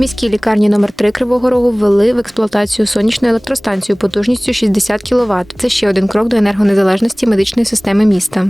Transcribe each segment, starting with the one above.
міській лікарні номер 3 Кривого Рогу ввели в експлуатацію сонячну електростанцію потужністю 60 кВт. Це ще один крок до енергонезалежності медичної системи міста.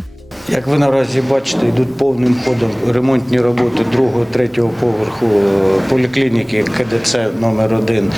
Як ви наразі бачите, йдуть повним ходом ремонтні роботи другого, третього поверху е, поліклініки КДЦ номер 1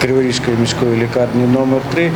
Криворізької міської лікарні номер 3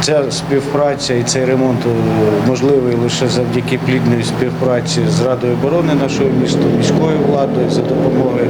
Ця співпраця і цей ремонт е, можливий лише завдяки плідної співпраці з Радою оборони нашого міста, міською владою за допомогою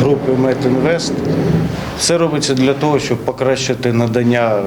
групи Метінвест. Все робиться для того, щоб покращити надання е,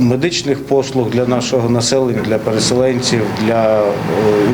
медичних послуг для нашого населення, для переселенців, для е,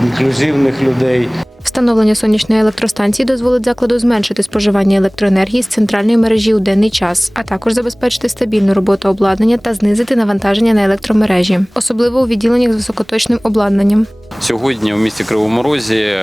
інклюзивних людей. Встановлення сонячної електростанції дозволить закладу зменшити споживання електроенергії з центральної мережі у денний час, а також забезпечити стабільну роботу обладнання та знизити навантаження на електромережі, особливо у відділеннях з високоточним обладнанням. Сьогодні в місті Кривому Розі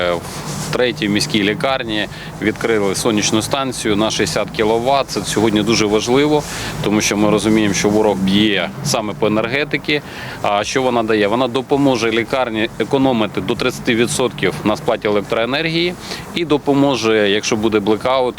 третій міській лікарні відкрили сонячну станцію на 60 кВт. Це сьогодні дуже важливо, тому що ми розуміємо, що ворог б'є саме по енергетики. А що вона дає? Вона допоможе лікарні економити до 30% на сплаті електроенергії і допоможе, якщо буде блекаут,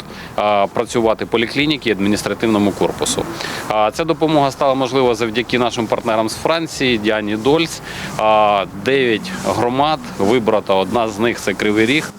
працювати поліклініки і адміністративному корпусу. А Ця допомога стала можлива завдяки нашим партнерам з Франції, Діані Дольц. Дев'ять громад вибрата. Одна з них це Кривий Ріг.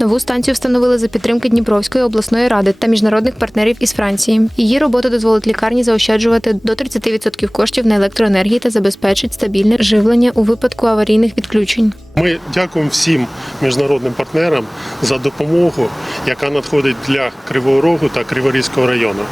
Нову станцію встановили за підтримки Дніпровської обласної ради та міжнародних партнерів із Франції. Її робота дозволить лікарні заощаджувати до 30% коштів на електроенергії та забезпечить стабільне живлення у випадку аварійних відключень. Ми дякуємо всім міжнародним партнерам за допомогу, яка надходить для Кривого Рогу та Криворізького району.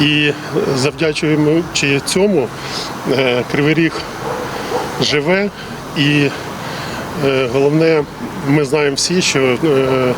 І завдячуючи цьому, е, Кривий Ріг живе і головне, ми знаємо всі, що е,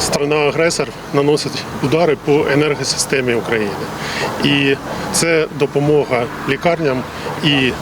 страна-агресор наносить удари по енергосистемі України. І це допомога лікарням і е,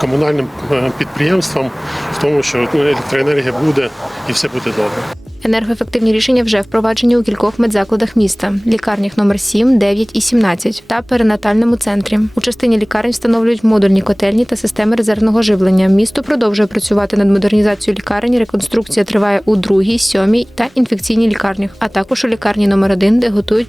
комунальним е, підприємствам в тому, що ну, електроенергія буде і все буде добре. Енергоефективні рішення вже впроваджені у кількох медзакладах міста: лікарнях номер 7, 9 і 17 та перинатальному центрі. У частині лікарень встановлюють модульні котельні та системи резервного живлення. Місто продовжує працювати над модернізацією лікарень. Реконструкція триває у другій, сьомій та інфекційній лікарнях, а також у лікарні номер 1 де готують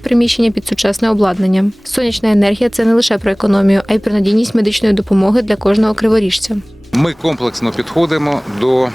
приміщення під сучасне обладнання. Сонячна енергія це не лише про економію, а й про надійність медичної допомоги для кожного криворіжця. Ми комплексно підходимо до е,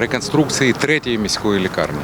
реконструкції третьої міської лікарні.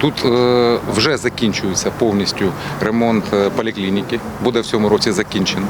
Тут е, вже закінчується повністю ремонт е, поліклініки, буде в цьому році закінчено.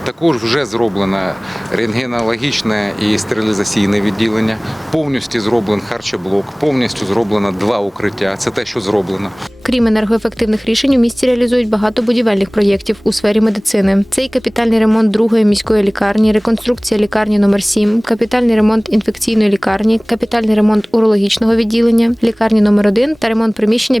Також вже зроблено рентгенологічне і стерилізаційне відділення, повністю зроблений харчоблок, повністю зроблено два укриття. Це те, що зроблено. Крім енергоефективних рішень, у місті реалізують багато будівельних проєктів у сфері медицини. Це і капітальний ремонт другої міської лікарні, реконструкція лікарні номер 7 капітальний ремонт інфекційної лікарні, капітальний ремонт урологічного відділення, лікарні номер 1 та ремонт приміщення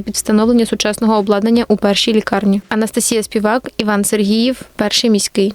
під встановлення сучасного обладнання у першій лікарні. Анастасія Співак, Іван Сергіїв, перший міський.